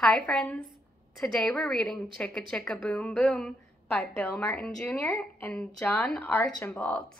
Hi friends! Today we're reading Chicka Chicka Boom Boom by Bill Martin Jr. and John Archambault.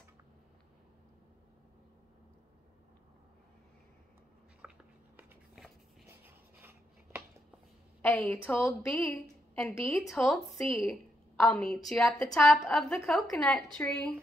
A told B and B told C, I'll meet you at the top of the coconut tree.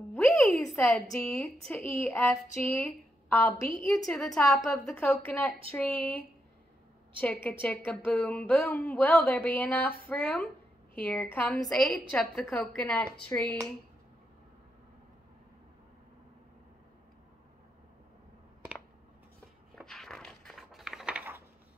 We, said D to E, F, G, I'll beat you to the top of the coconut tree. Chicka chicka boom boom, will there be enough room? Here comes H up the coconut tree.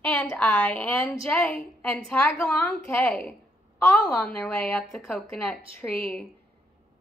And I and J and tag along K, all on their way up the coconut tree.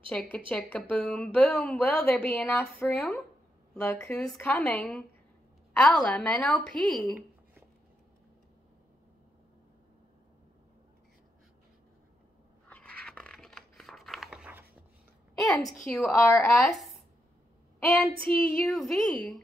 Chicka chicka boom boom, will there be enough room? Look who's coming, L-M-N-O-P. And Q-R-S and T-U-V.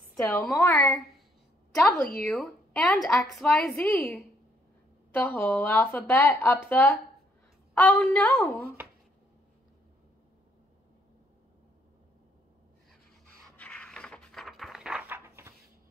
Still more, W and XYZ. The whole alphabet up the, oh no.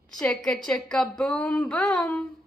Chicka chicka boom boom.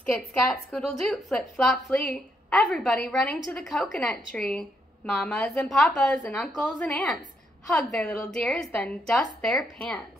Skit scat scoodle doot flip flop flee. Everybody running to the coconut tree. Mamas and papas and uncles and aunts hug their little dears, then dust their pants.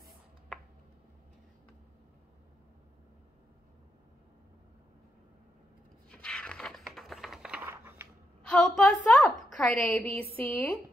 Help us up, cried ABC.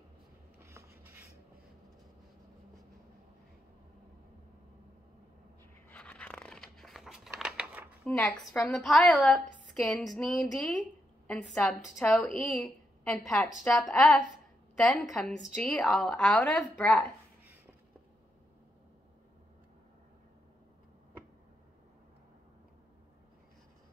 Next from the pile-up, skinned knee D and stubbed toe E and patched up F, then comes G all out of breath.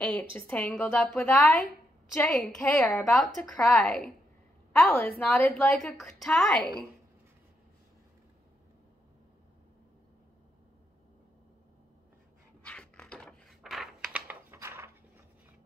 H is tangled up with I, J and K are about to cry. L is knotted like a tie.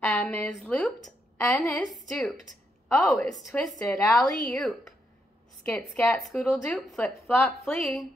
M is looped, N is stooped, O is twisted, alley-oop. Skit, scat, scoodle, doop, flip, flop, flee.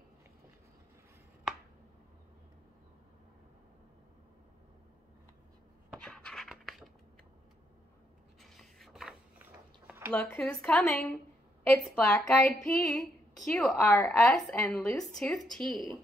Look who's coming. It's black-eyed P, Q, R, S, and loose-tooth T.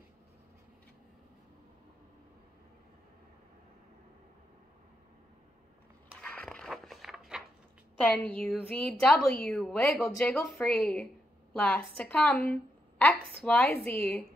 Then UVW, wiggle jiggle free. Last to come, XYZ.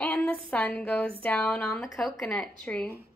And the sun goes down on the coconut tree.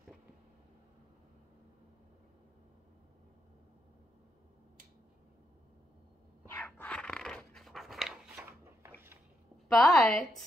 But,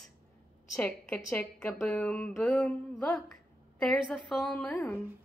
chicka chicka boom boom, look, there's a full moon.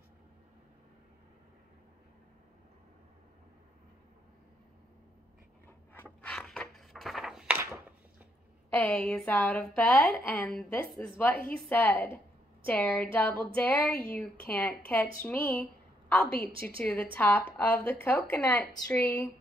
A is out of bed, and this is what he said. Dare, double dare, you can't catch me. I'll beat you to the top of the coconut tree.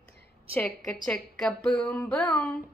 Chicka, chicka, boom, boom.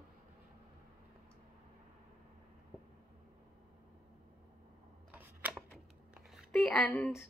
The end.